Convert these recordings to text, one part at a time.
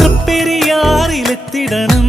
തൃപ്പെരിയാറിലെത്തിടണം.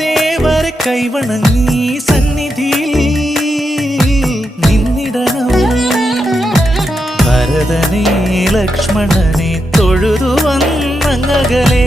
തേവരെ കൈവണങ്ങി സന്നിധിയിൽ ലക്ഷ്മണനെ തൊഴുതു വന്നങ്ങകലെ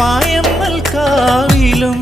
പായമ്മൽ കാവിലും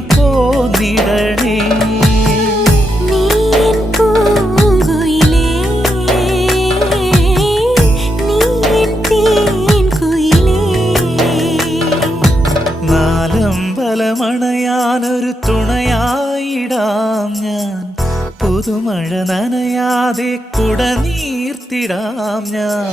മലമണയാനൊരു തുണയായിടാം ഞാൻ. പുതുമഴ നനയാതെ കുട നീർത്തിടാം ഞാൻ.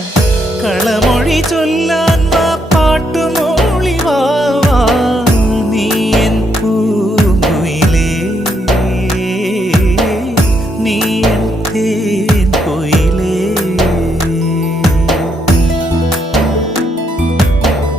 കളമൊഴി ചൊല്ലാൻ വാ പാട്ടുമോളി നീ എൻ തേൻ